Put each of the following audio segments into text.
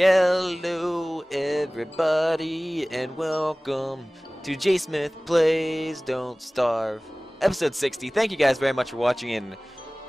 Hello, everybody, and welcome to J Smith Plays Don't Starve, episode 60. Thank you guys very much for watching, and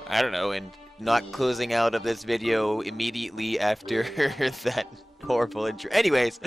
I don't know, and not closing out of this video immediately after that horrible intro. Anyways,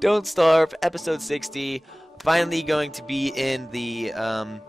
Don't Starve, episode 60. Finally going to be in the, um,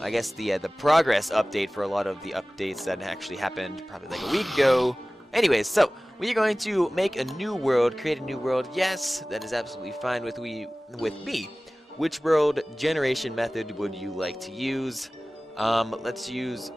I guess the uh, the progress update for a lot of the updates that actually happened probably like a week ago. Anyways, so we are going to make a new world, create a new world. Yes, that is absolutely fine with we with me. Which world generation method would you like to use? Um, let's use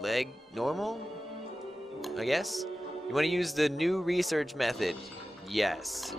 leg normal. I guess. You want to use the new research method? Yes.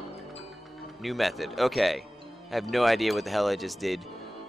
New method. Okay. I have no idea what the hell I just did.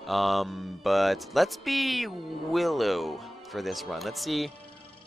Um, but let's be Willow for this run. Let's see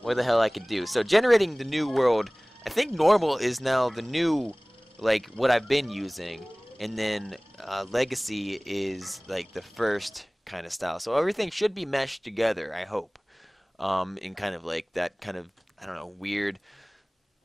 what the hell I could do. So generating the new world, I think normal is now the new, like, what I've been using. And then uh, legacy is, like, the first kind of style. So everything should be meshed together, I hope. Um, in kind of like that kind of, I don't know, weird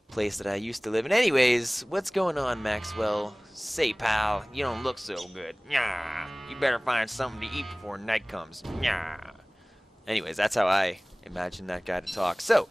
place that I used to live in. Anyways, what's going on, Maxwell? Say, pal, you don't look so good. Yeah, you better find something to eat before night comes. Yeah. Anyways, that's how I imagine that guy to talk. So,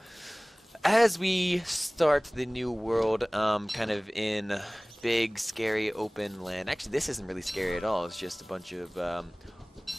as we start the new world, um, kind of in big, scary, open land. Actually, this isn't really scary at all. It's just a bunch of um,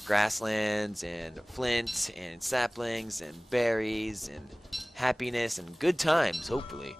grasslands and flint and saplings and berries and happiness and good times, hopefully.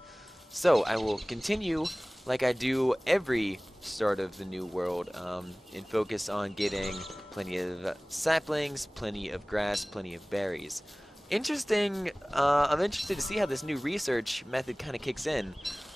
So I will continue like I do every start of the new world um, and focus on getting plenty of saplings, plenty of grass, plenty of berries. Interesting, uh, I'm interested to see how this new research method kind of kicks in.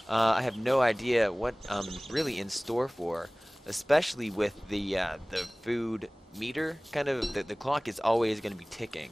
Uh, I have no idea what I'm really in store for, especially with the uh, the food meter. Kind of, the, the clock is always going to be ticking.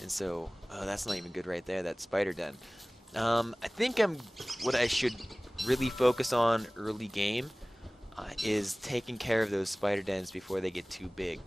And so, oh, that's not even good right there, that spider den. Um, I think I'm what I should really focus on early game uh, is taking care of those spider dens before they get too big.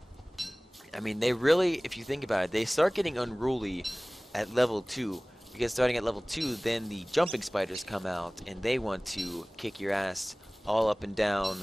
I mean, they really, if you think about it, they start getting unruly at level 2. Because starting at level 2, then the jumping spiders come out, and they want to kick your ass all up and down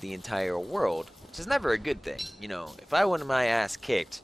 the entire world. Which is never a good thing. You know, if I wanted my ass kicked,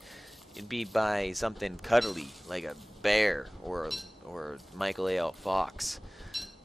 it'd be by something cuddly, like a bear or or Michael A.L. Fox.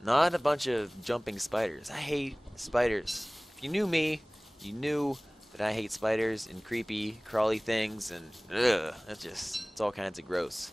Not a bunch of jumping spiders. I hate spiders. If you knew me, you knew that I hate spiders and creepy, crawly things, and ugh, that's just, it's all kinds of gross.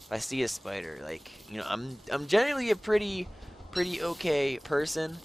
If I see a spider, like, you know, I'm, I'm generally a pretty, pretty okay person,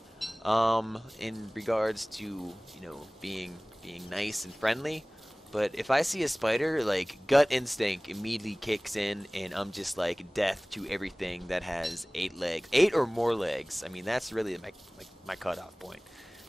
um, in regards to, you know, being, being nice and friendly. But if I see a spider, like, gut instinct immediately kicks in, and I'm just like, death to everything that has eight legs. Eight or more legs. I mean, that's really my, my, my cutoff point.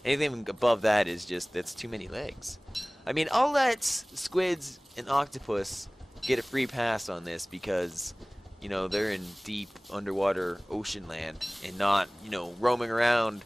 Anything above that is just, that's too many legs. I mean, I'll let squids and octopus get a free pass on this because, you know, they're in deep underwater ocean land and not, you know, roaming around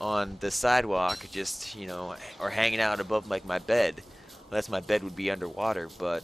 on the sidewalk just, you know, or hanging out above, like, my bed unless my bed would be underwater, but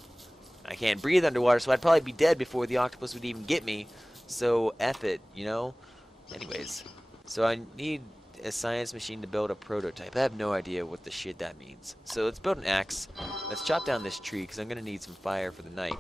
I can't breathe underwater, so I'd probably be dead before the octopus would even get me. So F it, you know? Anyways, so I need a science machine to build a prototype. I have no idea what the shit that means. So let's build an axe. Let's chop down this tree, because I'm going to need some fire for the night.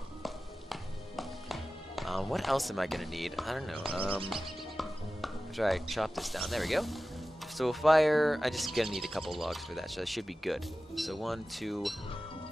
Um, what else am I going to need? I don't know. Um, try chop this down. There we go. So fire, I just gonna need a couple logs for that, so that should be good. So one, two,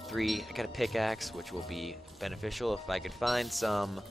three. I got a pickaxe, which will be beneficial if I could find some.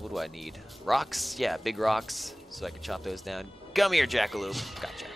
What do I need? Rocks? Yeah, big rocks, so I can chop those down. Come here, Jackalope. Gotcha.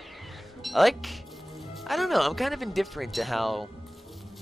I like. I don't know. I'm kind of indifferent to how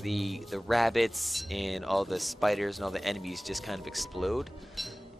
the the rabbits and all the spiders and all the enemies just kind of explode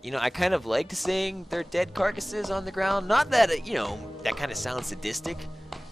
you know, I kind of liked seeing their dead carcasses on the ground. Not that, you know, that kind of sounds sadistic,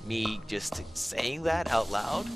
me just saying that out loud.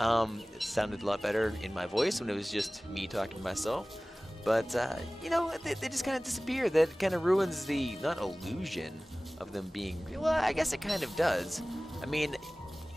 Um, it sounded a lot better in my voice when it was just me talking to myself. But, uh, you know, they, they just kind of disappear. That kind of ruins the, not illusion of them being. Well, I guess it kind of does. I mean,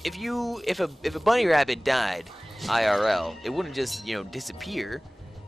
if you, if a, if a bunny rabbit died IRL, it wouldn't just, you know, disappear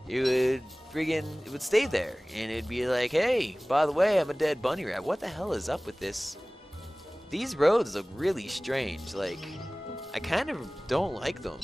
it would friggin' it would stay there and it'd be like hey by the way i'm a dead bunny rabbit what the hell is up with this these roads look really strange. Like, I kind of don't like them.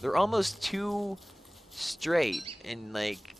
They're almost too straight and like,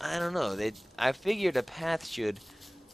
I don't know. They, I figured a path should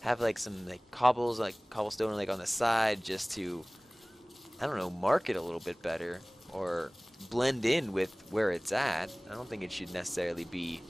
have like some like cobbles, like cobblestone, like on the side, just to, I don't know, mark it a little bit better or blend in with where it's at. I don't think it should necessarily be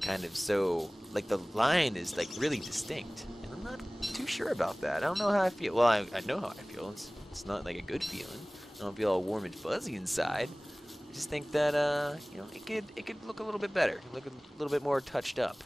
kind of so like the line is like really distinct. And I'm not too sure about that. I don't know how I feel. Well I, I know how I feel. It's, it's not like a good feeling. I don't feel all warm and fuzzy inside. I just think that uh you know it could it could look a little bit better. Look a little bit more touched up.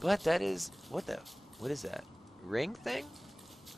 But that is what the what is that ring thing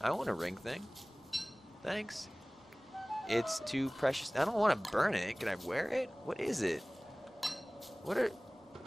I want a ring thing thanks it's too precious I don't want to burn it can I wear it what is it what are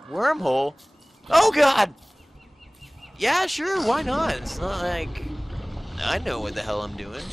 Wormhole? Oh god! Yeah, sure, why not? It's not like I know what the hell I'm doing.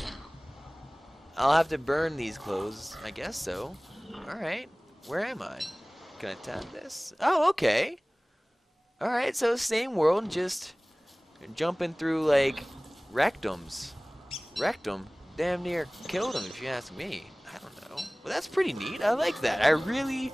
I'll have to burn these clothes. I guess so. Alright. Where am I? Can I tap this? Oh, okay. Alright, so same world, just jumping through, like, rectums. Rectum? Damn near killed him, if you ask me. I don't know. Well, that's pretty neat. I like that. I really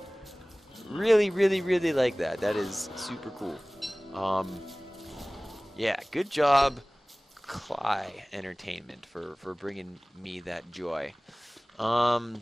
really, really, really like that. That is super cool. Um, yeah, good job, Klei Entertainment, for, for bringing me that joy. Um,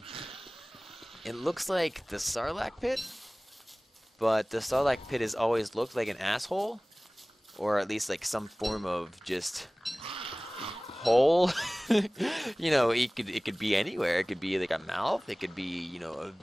it looks like the Sarlacc pit, but the Sarlacc pit has always looked like an asshole, or at least like some form of just hole. you know, it could it could be anywhere. It could be like a mouth. It could be you know a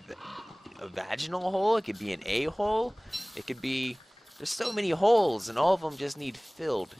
a vaginal hole. It could be an a-hole. It could be... There's so many holes, and all of them just need filled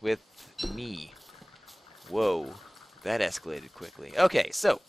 with me. Whoa. That escalated quickly. Okay, so...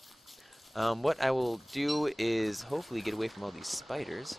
Um, what I will do is hopefully get away from all these spiders.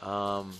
Um,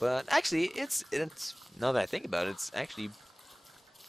but actually, it's, it's... Now that I think about it, it's actually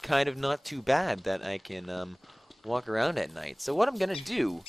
kind of not too bad that I can um, walk around at night. So what I'm to do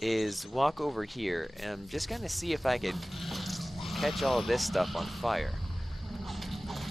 is walk over here and I'm just to see if I could catch all of this stuff on fire.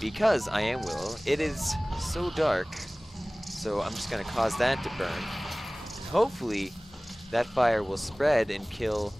Because I am Willow, it is so dark, so I'm just to cause that to burn. And hopefully that fire will spread and kill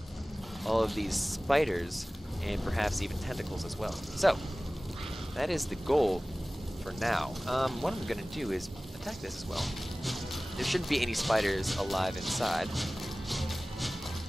all of these spiders and perhaps even tentacles as well. So, that is the goal for now. Um, what I'm going to do is attack this as well. There shouldn't be any spiders alive inside.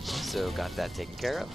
So got that taken care of.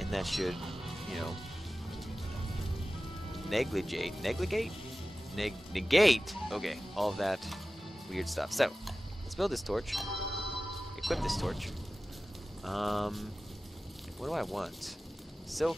And that should, you know, negligate, negligate? Neg negate, okay, all of that weird stuff. So, let's build this torch. Equip this torch. Um, what do I want? Silk.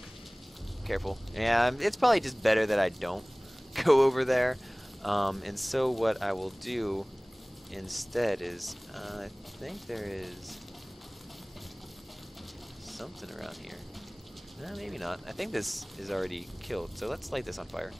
Careful. Yeah, it's probably just better that I don't go over there. Um, and so what I will do instead is, uh, I think there is something around here. No, maybe not. I think this is already killed, so let's light this on fire.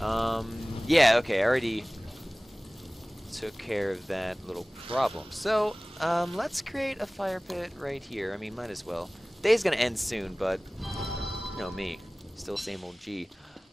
Um, yeah, okay, I already took care of that little problem. So, um, let's create a fire pit right here. I mean, might as well. Day's gonna end soon, but, know me, still same old G.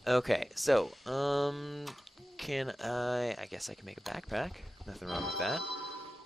Okay, so, um, can I, I guess I can make a backpack. Nothing wrong with that.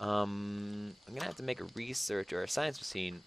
Um, I'm gonna have to make a research or a science machine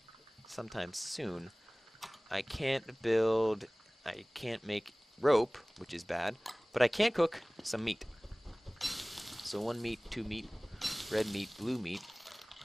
sometime soon. I can't build, I can't make rope, which is bad, but I can cook some meat. So one meat, two meat, red meat, blue meat,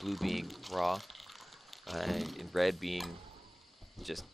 blue being raw, uh, and red being just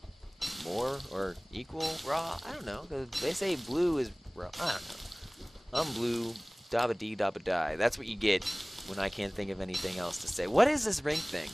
more or equal raw. I don't know, because they say blue is raw. I don't know. I'm blue, dabba dee dabba die. That's what you get when I can't think of anything else to say. What is this ring thing?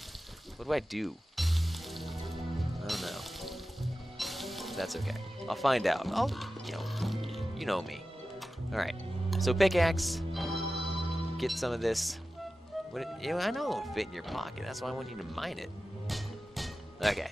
What do I do? I don't know. That's okay. I'll find out. I'll, you know, you know me. Alright. So pickaxe. Get some of this. What, you know, I know it won't fit in your pocket. That's why I want you to mine it. Okay.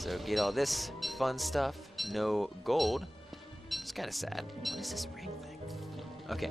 So get all this fun stuff. No gold. It's kind of sad. What is this ring thing? Okay.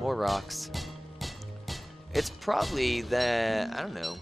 More rocks. It's probably that, I don't know,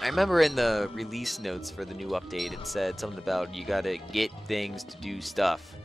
I remember in the release notes for the new update, it said something about you gotta get things to do stuff.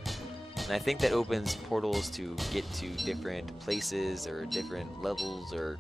And I think that opens portals to get to different places or different levels or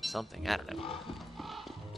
something. I don't know.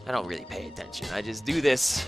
I don't really pay attention. I just do this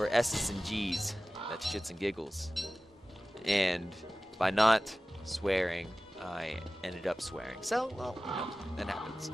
for S's and G's. That's shits and giggles. And by not swearing, I ended up swearing. So, well, that happens.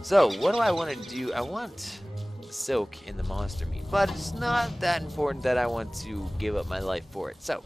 So, what do I want to do? I want silk in the monster meat, but it's not that important that I want to give up my life for it. So,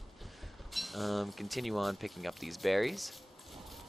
um, continue on picking up these berries.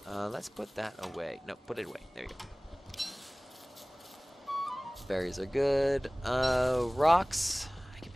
Uh, let's put that away. No, put it away. There you go. Berries are good. Uh, rocks.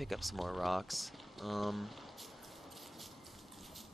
Pick up some more rocks. Um,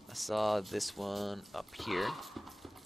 I saw this one up here.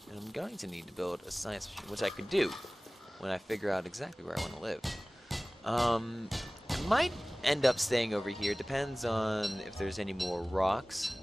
And I'm going to need to build a science machine, which I could do when I figure out exactly where I want to live. Um, I might end up staying over here. Depends on if there's any more rocks.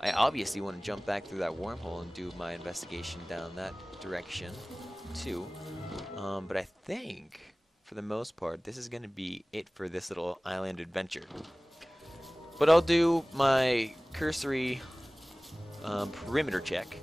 I obviously want to jump back through that wormhole and do my investigation down that direction, too. Um, but I think, for the most part, this is going to be it for this little island adventure. But I'll do my cursory um, perimeter check,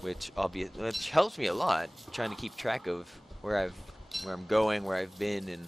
which which helps me a lot, trying to keep track of where I've, where I'm going, where I've been, and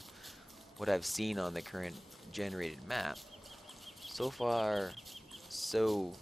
what I've seen on the current generated map. So far, so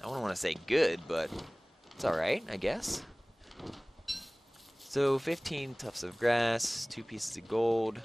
I don't want to say good, but it's alright, I guess. So 15 tufts of grass, two pieces of gold.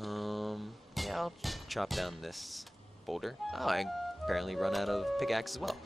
Um, yeah, I'll chop down this boulder. Oh, I apparently run out of pickaxe as well.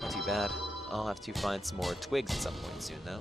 Not too bad. I'll have to find some more twigs at some point soon, though.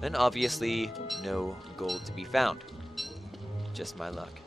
And obviously, no gold to be found. Just my luck.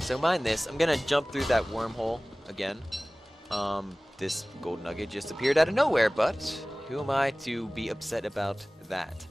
So mind this, I'm gonna jump through that wormhole again. Um, this gold nugget just appeared out of nowhere, but who am I to be upset about that?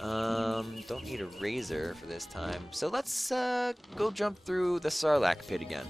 Um, don't need a razor for this time. So let's uh, go jump through the Sarlacc pit again.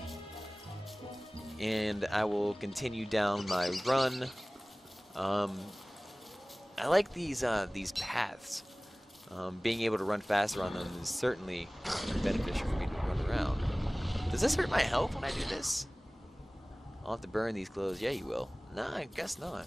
And I will continue down my run. Um, I like these uh, these paths. Um, being able to run faster on them is certainly beneficial for me to run around. Does this hurt my health when I do this? I'll have to burn these clothes. Yeah, you will. Nah, I guess not.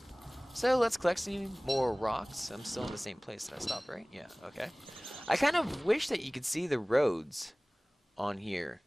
So let's collect some more rocks. I'm still in the same place that I stopped, right? Yeah, okay. I kind of wish that you could see the roads on here.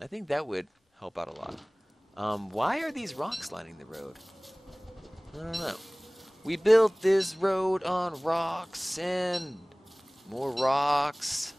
I think that would help out a lot. Um, why are these rocks lining the road? I don't know. We built this road on rocks and more rocks.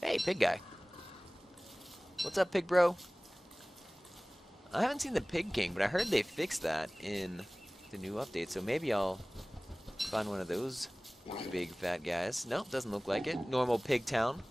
Hey, pig guy. What's up, pig bro? I haven't seen the Pig King, but I heard they fixed that in the new update, so maybe I'll find one of those big fat guys. Nope, doesn't look like it. Normal pig town.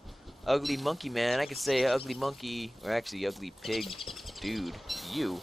Ugly monkey man. I could say ugly monkey, or actually ugly pig dude. You.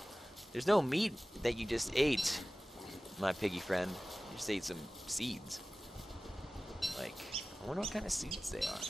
There's no meat that you just ate, my piggy friend. You just ate some seeds. Like, I wonder what kind of seeds they are.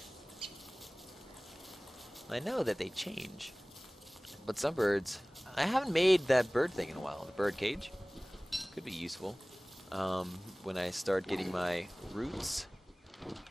I know that they change. But some birds I haven't made that bird thing in a while. The bird cage. Could be useful. Um, when I start getting my roots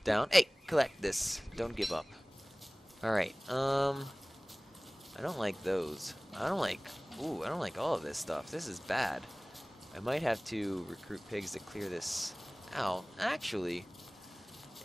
down. Hey, collect this. Don't give up. Alright, um... I don't like those. I don't like... Ooh, I don't like all of this stuff. This is bad. I might have to recruit pigs to clear this out. Actually,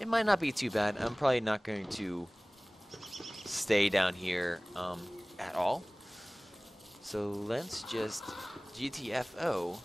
it might not be too bad. I'm probably not going to stay down here um, at all. So let's just GTFO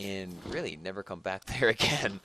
and really never come back there again.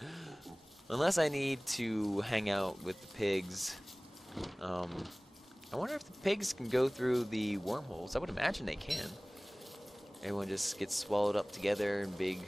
Unless I need to hang out with the pigs. Um, I wonder if the pigs can go through the wormholes. I would imagine they can. Everyone just gets swallowed up together in big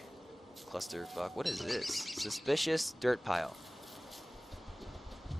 clusterfuck. What is this? Suspicious dirt pile.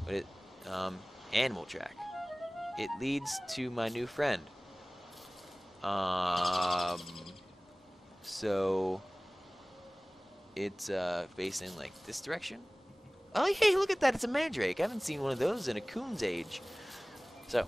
But it, um, animal track. It leads to my new friend. Um, so it's uh, facing like this direction. Oh, hey, look at that! It's a mandrake. I haven't seen one of those in a coon's age. So,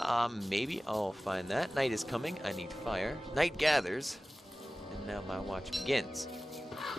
um, maybe I'll find that. Night is coming. I need fire. Night gathers, and now my watch begins.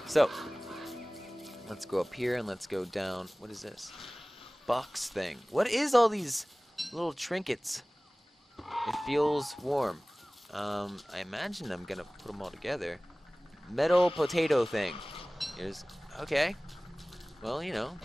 So, let's go up here and let's go down. What is this? Box thing. What is all these little trinkets? It feels warm. Um, I imagine I'm gonna put them all together. Metal potato thing. Here's okay. Well, you know,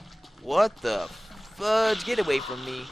what the fudge? Get away from me!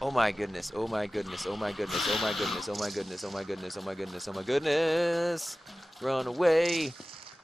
Oh my goodness! Oh my goodness! Oh my goodness! Oh my goodness! Oh my goodness! Oh my goodness! Oh my goodness! Oh my goodness! Run away!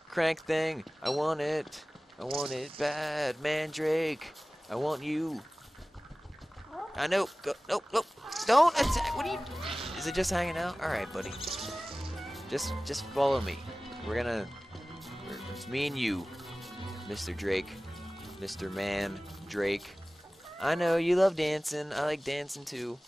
Crank thing! I want it! I want it bad, Mandrake! I want you! Ah, I know. Go. Nope. Nope. Don't attack. What are you? Is it just hanging out? All right, buddy. Just, just follow me. We're gonna. It's me and you, Mr. Drake, Mr. Man Drake. I know you love dancing. I like dancing too,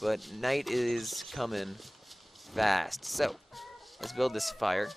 but night is coming fast. So, let's build this fire.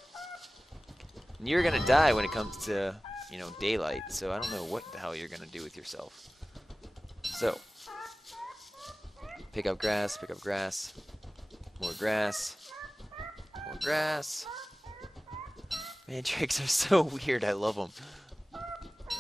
And you're gonna die when it comes to, you know, daylight. So I don't know what the hell you're gonna do with yourself. So, Pick up grass, pick up grass. More grass. More grass. Mandrakes are so weird. I love them.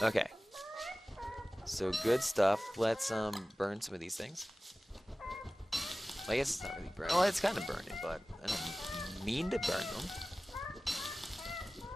Okay. So good stuff. Let's um burn some of these things. I guess it's not really burning. Well, it's kind of burning, but I don't mean to burn them.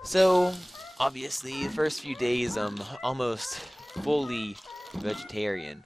So, obviously, the first few days I'm almost fully vegetarian.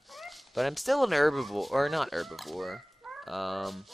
But I'm still an herbivore, or not herbivore. Um,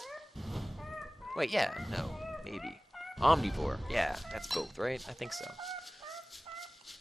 wait, yeah, no, maybe. Omnivore, yeah, that's both, right? I think so.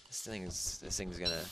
This thing's, this thing's gonna,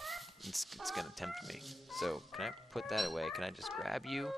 it's, it's gonna tempt me. So, can I put that away? Can I just grab you?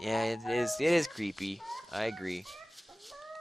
Yeah, it is, it is creepy. I agree.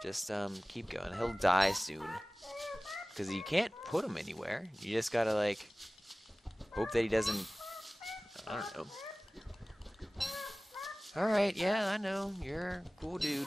Just, um, keep going. He'll die soon. Because you can't put him anywhere. You just gotta, like, hope that he doesn't, I don't know, Alright, yeah, I know. You're a cool dude.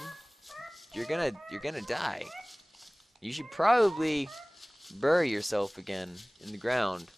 You're gonna you're gonna die. You should probably bury yourself again in the ground.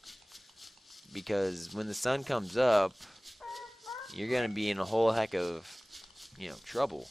Because when the sun comes up, you're gonna be in a whole heck of, you know, trouble.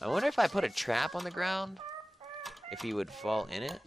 I wonder if I put a trap on the ground, if he would fall in it.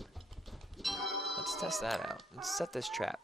Let's test that out. Let's set this trap.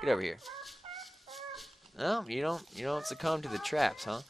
Get over here. No, you don't. You don't succumb to the traps, huh?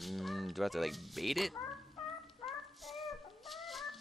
Mm, do I have to like bait it?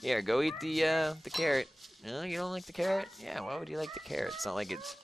Here, go eat the uh, the carrot. No, you don't like the carrot? Yeah, why would you like the carrot? It's not like it's.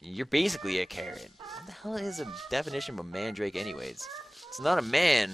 You're basically a carrot. What the hell is a definition of a mandrake, anyways? It's not a man,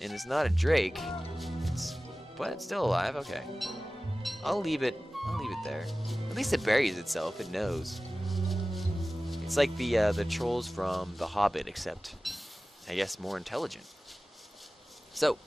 and it's not a drake. It's, but it's still alive. Okay. I'll leave it. I'll leave it there. At least it buries itself. It knows. It's like the uh, the trolls from The Hobbit, except I guess more intelligent. So,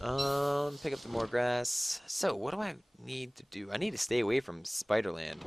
um, pick up the more grass. So, what do I need to do? I need to stay away from Spiderland.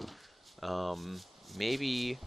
Um, maybe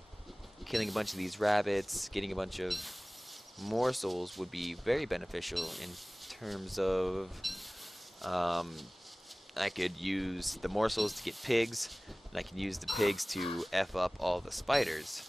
killing a bunch of these rabbits, getting a bunch of morsels would be very beneficial in terms of um, I could use the morsels to get pigs, and I can use the pigs to F up all the spiders.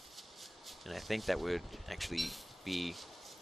And I think that would actually be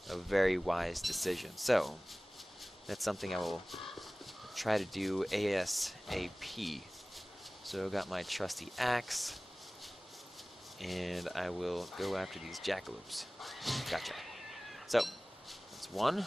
a very wise decision. So, that's something I will try to do ASAP. So I got my trusty axe, and I will go after these jackalopes. Gotcha. So, that's one.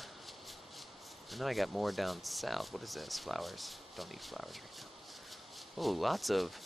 And now I got more down south. What is this? Flowers. Don't need flowers right now. Oh, lots of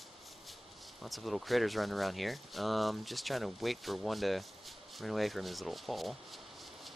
Lots of little critters running around here. Um, just trying to wait for one to run away from his little hole.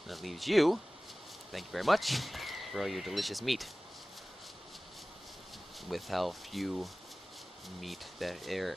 that leaves you. Thank you very much for all your delicious meat. With how few meat that there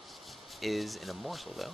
is in a morsel, though.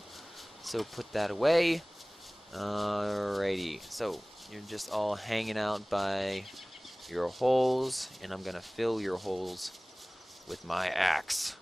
So put that away. Alrighty. So you're just all hanging out by your holes, and I'm gonna fill your holes with my axe.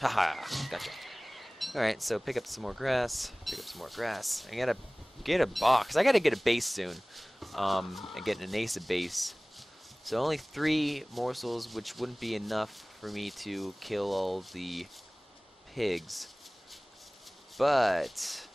Haha, gotcha. Alright, so pick up some more grass. Pick up some more grass. I gotta get a box. I gotta get a base soon. Um, and get an ace base. So only three morsels, which wouldn't be enough for me to kill all the pigs. But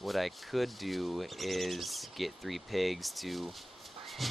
what I could do is get three pigs to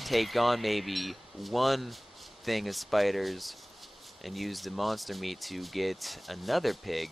take on maybe one thing of spiders and use the monster meat to get another pig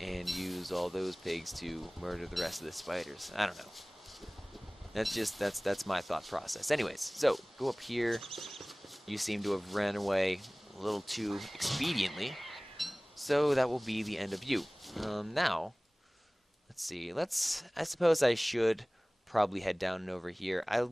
and use all those pigs to murder the rest of the spiders. I don't know. That's just that's that's my thought process. Anyways, so go up here, You seem to have ran away a little too expediently. So that will be the end of you. Um, now, let's see. Let's. I suppose I should probably head down and over here. I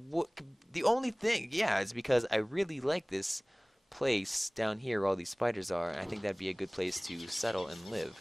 the only thing, yeah, is because I really like this place down here where all these spiders are. And I think that'd be a good place to settle and live.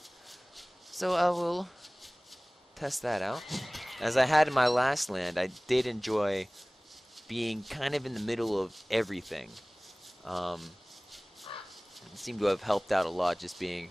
So I will test that out. As I had in my last land, I did enjoy being kind of in the middle of everything. Um, it seemed to have helped out a lot just being,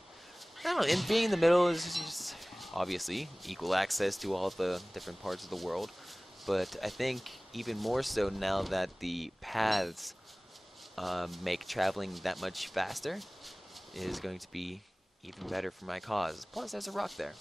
I don't know, in being in the middle is just obviously equal access to all the different parts of the world. But I think even more so now that the paths um, make traveling that much faster is going to be even better for my cause. Plus, there's a rock there,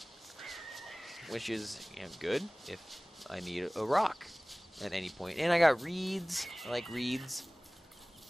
which is you know, good if I need a rock at any point. And I got reeds. I like reeds.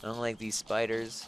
I don't like these spiders.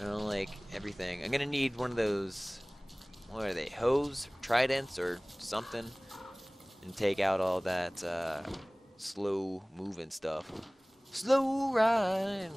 I don't like everything. I'm gonna need one of those, what are they, hoes, tridents, or something, and take out all that uh, slow moving stuff. Slow ride,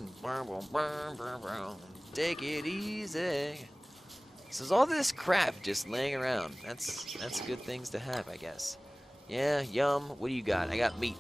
take it easy. So there's all this crap just laying around. That's that's good things to have, I guess. Yeah, yum. What do you got? I got meat.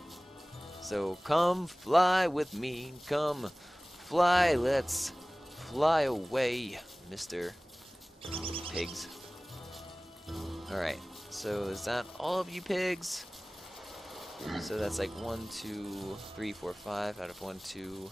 So come fly with me. Come fly. Let's fly away, Mr. Pigs. Alright, so is that all of you pigs? So that's like one, two, three, four, five out of one, two,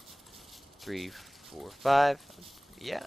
three, four, five. Yeah.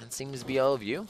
That seems to be all of you.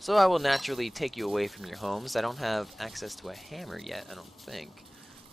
So I will naturally take you away from your homes. I don't have access to a hammer yet, I don't think,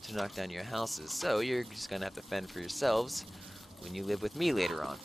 to knock down your houses. So you're just going to have to fend for yourselves when you live with me later on.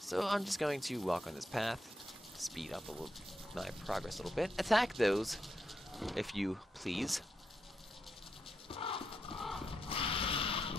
So I'm just going to walk on this path, speed up a little my progress a little bit. Attack those, if you please.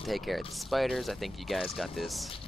Take care of the spiders. I think you guys got this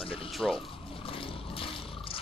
under control.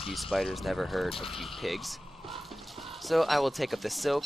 Few spiders never hurt a few pigs. So I will take up the silk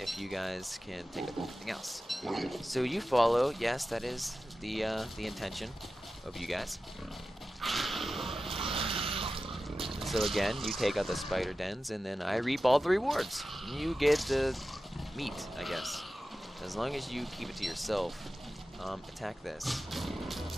if you guys can take up anything else. So you follow. Yes, that is the uh, the intention of you guys. So again, you take out the spider dens, and then I reap all the rewards. You get the meat, I guess. As long as you keep it to yourself, um, attack this.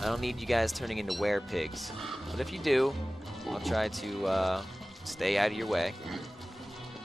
I don't need you guys turning into were-pigs. But if you do, I'll try to uh, stay out of your way.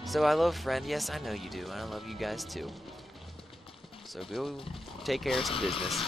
So I love friend. Yes, I know you do. I love you guys too. So go take care of some business.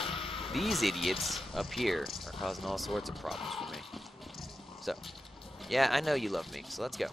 These idiots up here are causing all sorts of problems for me. So, yeah, I know you love me, so let's go.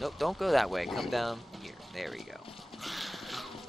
Nope, don't go that way. Come down here. There we go.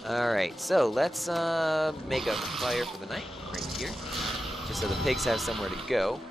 Alright, so let's uh, make a fire for the night right here. Just so the pigs have somewhere to go.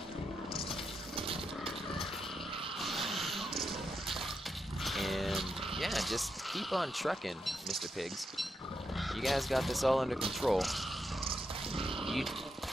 And yeah, just keep on trucking, Mr. Pigs. You guys got this all under control. You,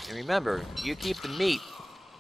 and remember, you keep the meat,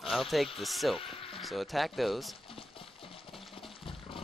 I'll take the silk. So attack those.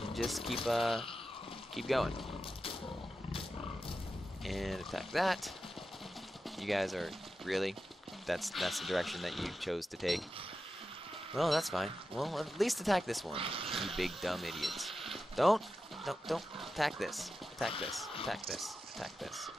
And just keep uh keep going. And attack that. You guys are really that's that's the direction that you chose to take. Well, that's fine. Well, at least attack this one, you big dumb idiots. Don't don't don't attack this. Attack this. Attack this. Attack this.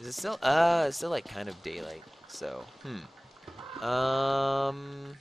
Is it still uh it's still like kind of daylight, so hmm. Um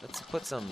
Let's put some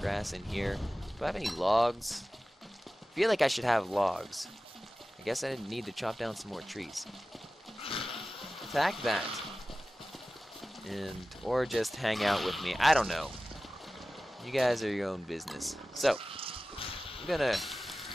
grass in here. Do I have any logs? I feel like I should have logs. I guess I didn't need to chop down some more trees. Attack that. And, or just hang out with me. I don't know. You guys are your own business. So, I'm gonna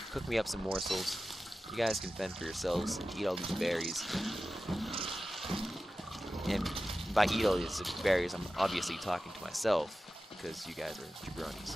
cook me up some morsels. You guys can fend for yourselves and eat all these berries. And by eat all these berries, I'm obviously talking to myself because you guys are jabronis.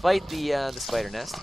Fight the uh, the spider nest,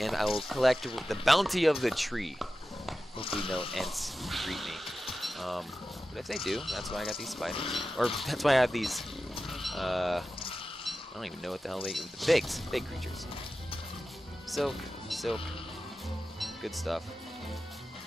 and I will collect the bounty of the tree. Hopefully, no ants greet me. Um, but if they do, that's why I got these spiders, or that's why I have these. Uh, I don't even know what the hell they the pigs, big creatures. Silk, silk, good stuff.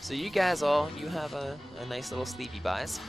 So you guys all, you have a, a nice little sleepy buys.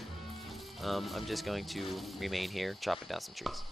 Um, I'm just going to remain here, chopping down some trees.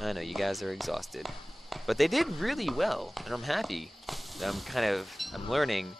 I know you guys are exhausted, but they did really well, and I'm happy. I'm kind of I'm learning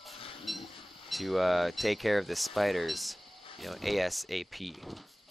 to uh, take care of the spiders, you know, ASAP.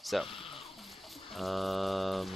So, um,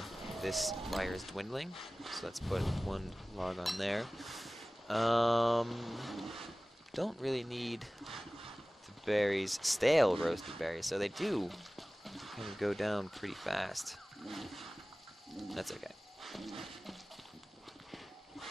this wire is dwindling, so let's put one log on there. Um, don't really need the berries, stale roasted berries, so they do kind of go down pretty fast. That's okay.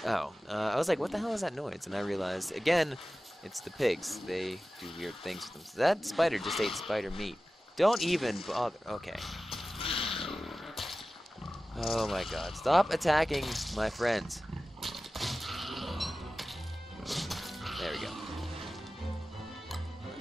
Oh, uh, I was like, what the hell is that noise? And I realized, again, it's the pigs. They do weird things with them. So that spider just ate spider meat. Don't even bother. Okay. Oh my god. Stop attacking my friends. There we go.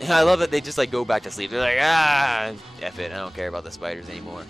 I love that they just like go back to sleep. They're like, ah, F it. I don't care about the spiders anymore.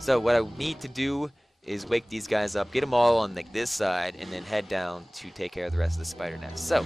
So what I need to do is wake these guys up, get them all on like this side, and then head down to take care of the rest of the spider nest. So,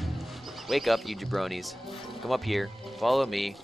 wake up, you jabronis. Come up here. Follow me.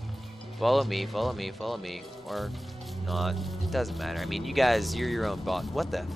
Follow me. Follow me. Follow me. Or not. It doesn't matter. I mean, you guys, you're your own boss. What the?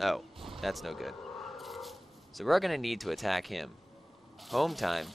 Oh, that's no good. So we're going to need to attack him. Home time.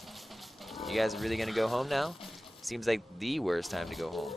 You guys are really going to go home now? Seems like the worst time to go home.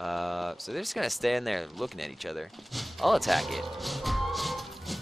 Uh, so they're just going to stand there looking at each other. I'll attack it.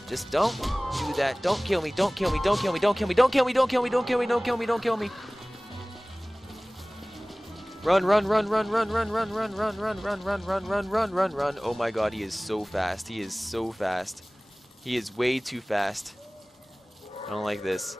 Just don't do that. Don't kill me. Don't kill me. Don't kill me. Don't kill me. Don't kill me. Don't kill me. Don't kill me. Don't kill me. Don't kill me. Run, run, run, run, run, run, run, run, run, run, run, run, run, run, run, run, run. Oh my god, he is so fast. He is so fast. He is way too fast. I don't like this.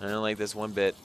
I don't like this one bit.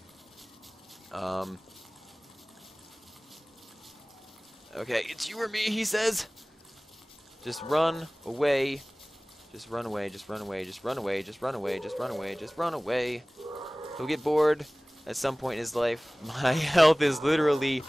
Um, Okay, it's you or me, he says. Just run away. Just run away, just run away, just run away, just run away, just run away, just run away. He'll get bored at some point in his life. My health is literally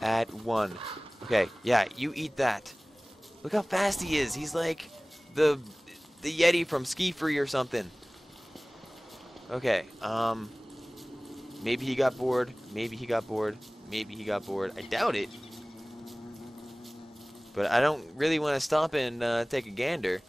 at one. Okay, yeah, you eat that. Look how fast he is. He's like the the Yeti from SkiFree or something. Okay, um, maybe he got bored. Maybe he got bored. Maybe he got bored. I doubt it. But I don't really want to stop and uh, take a gander.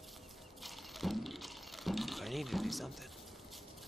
I need to do something.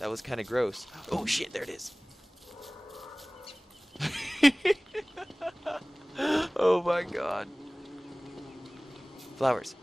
That was kind of gross. Oh shit, there it is. oh my god. Flowers.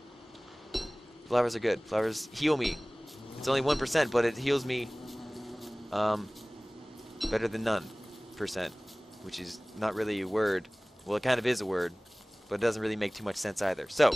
Flowers are good. Flowers heal me. It's only 1%, but it heals me um, better than none percent, which is not really a word. Well, it kind of is a word, but it doesn't really make too much sense either. So,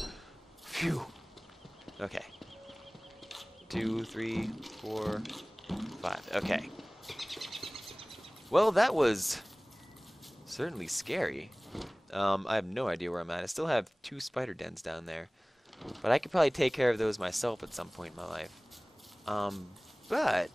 phew. Okay. Two, three, four, five. Okay. Well, that was certainly scary. Um, I have no idea where I'm at. I still have two spider dens down there. But I could probably take care of those myself at some point in my life. Um, but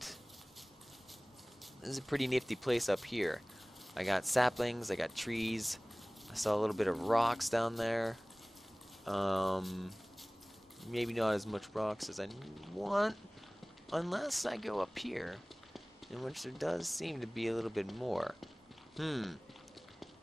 this is a pretty nifty place up here. I got saplings, I got trees, I saw a little bit of rocks down there. Um, maybe not as much rocks as I want, unless I go up here, in which there does seem to be a little bit more. Hmm.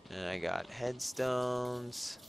And I got headstones.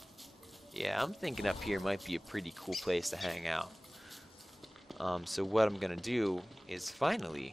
Yeah, I'm thinking up here might be a pretty cool place to hang out. Um, so what I'm going to do is finally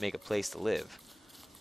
make a place to live.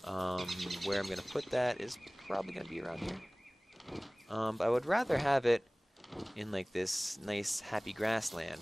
Um, where I'm going to put that is probably going to be around here. Um, I would rather have it in like this nice happy grassland.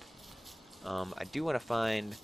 Um, I do want to find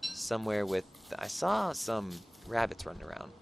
somewhere with... I saw some rabbits running around.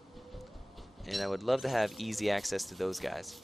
And I would love to have easy access to those guys.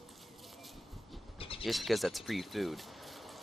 Just because that's free food.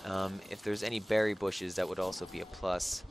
Um, if there's any berry bushes, that would also be a plus.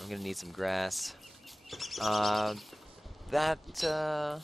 I'm going to need some grass. Uh, that... Uh,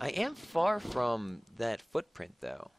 I am far from that footprint, though,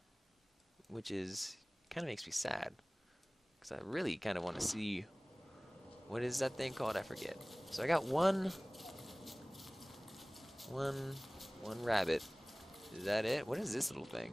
which is kind of makes me sad. Because I really kind of want to see... What is that thing called? I forget. So I got one... One... One rabbit. Is that it? What is this little thing?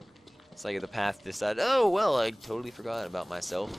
It's like the path decided, oh, well, I totally forgot about myself.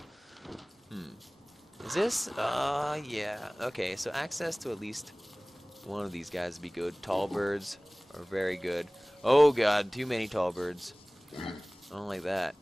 Hmm. Is this? Uh, yeah. Okay, so access to at least one of these guys would be good. Tall birds are very good. Oh god, too many tall birds. I don't like that.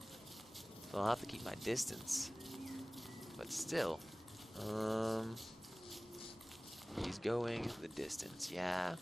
So I'll have to keep my distance. But still, um, he's going the distance. Yeah.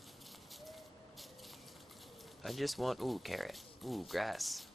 I just want, ooh, carrot. Ooh, grass.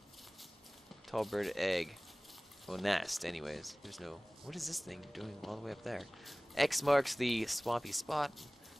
Tall bird egg. Well, nest, anyways. There's no, what is this thing doing all the way up there? X marks the swampy spot.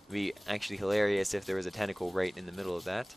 It'd be actually hilarious if there was a tentacle right in the middle of that.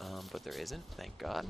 Um, but there isn't, thank God.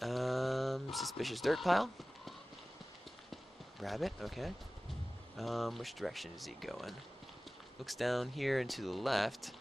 Um, suspicious dirt pile. Rabbit, okay. Um, which direction is he going? Looks down here and to the left.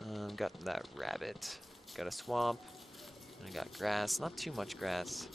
Um, got that rabbit. Got a swamp. And I got grass. Not too much grass.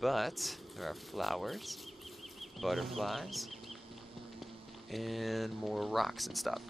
But there are flowers, butterflies, and more rocks and stuff.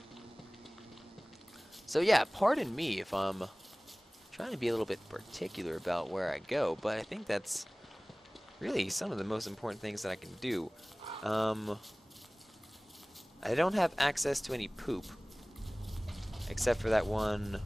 So yeah, pardon me if I'm trying to be a little bit particular about where I go, but I think that's really some of the most important things that I can do. Um, I don't have access to any poop, except for that one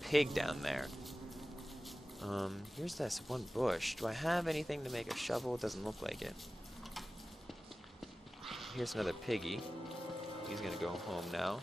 pig down there. Um, here's this one bush. Do I have anything to make a shovel? It doesn't look like it. Here's another piggy. He's gonna go home now.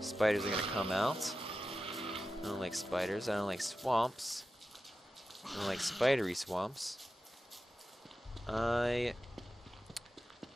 Spiders are gonna come out. I don't like spiders. I don't like swamps. I don't like spidery swamps. I...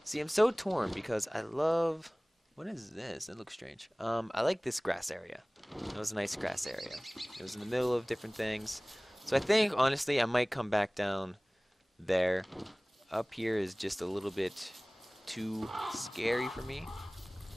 See, I'm so torn because I love... What is this? It looks strange. Um, I like this grass area. It was a nice grass area. It was in the middle of different things. So I think, honestly, I might come back down there. Up here is just a little bit too scary for me.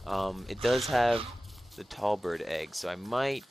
Um, it does have the tall bird egg, so I might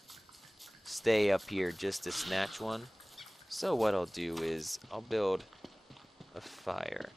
stay up here just to snatch one. So what I'll do is I'll build a fire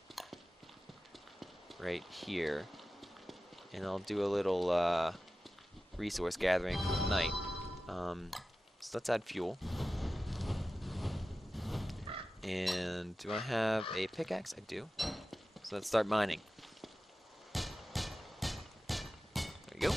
right here. And I'll do a little uh, resource gathering for the night. Um, so let's add fuel. And do I have a pickaxe? I do. So let's start mining. There we go.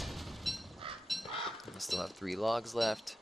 I still have three logs left.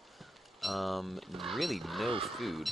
Um, really no food.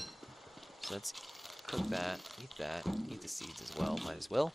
So let's cook that, eat that, eat the seeds as well, might as well.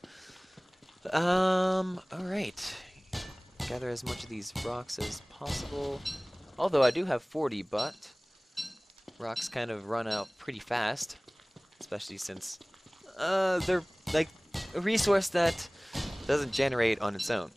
Um, alright. Gather as much of these rocks as possible. Although I do have 40, but rocks kind of run out pretty fast. Especially since uh, they're like a resource that doesn't generate on its own.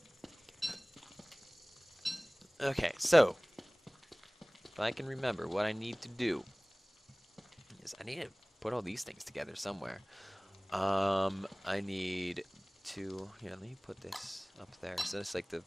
Okay, so if I can remember what I need to do is I need to put all these things together somewhere. Um, I need to, here, let me put this up there. So it's like the,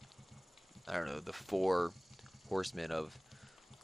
I don't know, the four horsemen of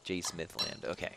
J. Smithland. Okay.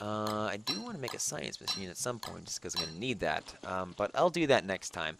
Uh, I do want to make a science machine at some point, just because I'm going to need that. Um, but I'll do that next time.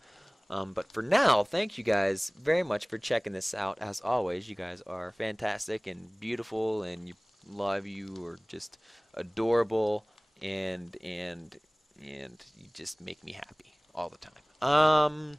Um, but for now, thank you guys very much for checking this out. As always, you guys are fantastic and beautiful, and you love you are just adorable and and and you just make me happy all the time. Um,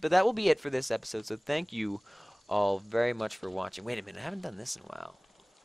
but that will be it for this episode. So thank you all very much for watching. Wait a minute, I haven't done this in a while.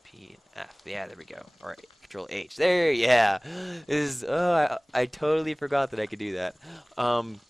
P and F. Yeah, there we go. All right, Control H. There, yeah. This is oh, I, I totally forgot that I could do that. Um,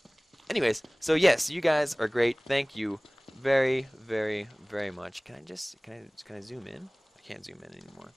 anyways, so yes, you guys are great. Thank you very, very, very much. Can I just can I can I zoom in? Can't zoom in anymore.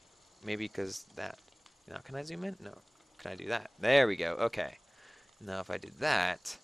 Maybe because that. Now, can I zoom in? No. Can I do that? There we go. Okay. Now, if I did that,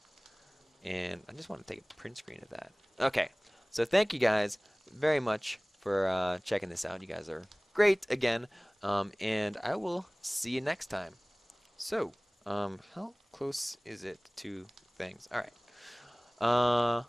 and I just want to take a print screen of that. Okay. So thank you guys very much for uh, checking this out. You guys are great again. Um, and I will see you next time. So, um, how close is it to things? All right. Uh,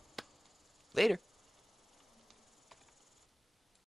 later.